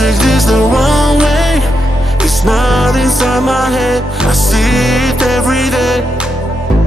take this the wrong way. It's not inside my head I see it every day.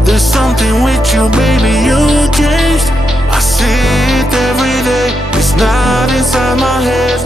There's something with you, baby, you changed. I see it every day It's not inside my head.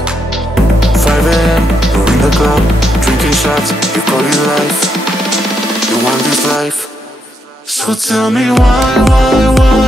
5 a.m., you're in the club Drinking shots, you call it life. You want this life. So tell me why, why, why?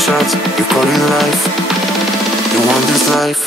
Shots, you call it life. You want this life.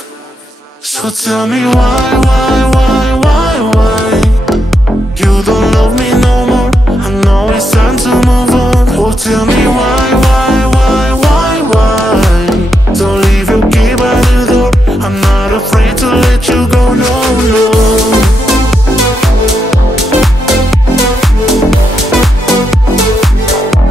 So tell me why, why, why, why, why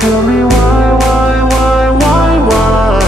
Tell me why, why, why, why, why?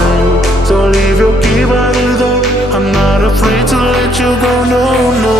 So leave your key by the door. I'm not afraid to let you go, no, no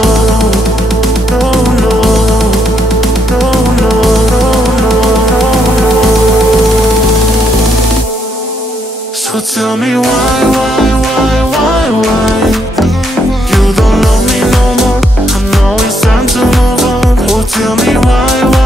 No, no No, no, no, no, So tell me why, why, why, why, why? You don't love me no more. I know it's time to move on. Oh, tell me why, why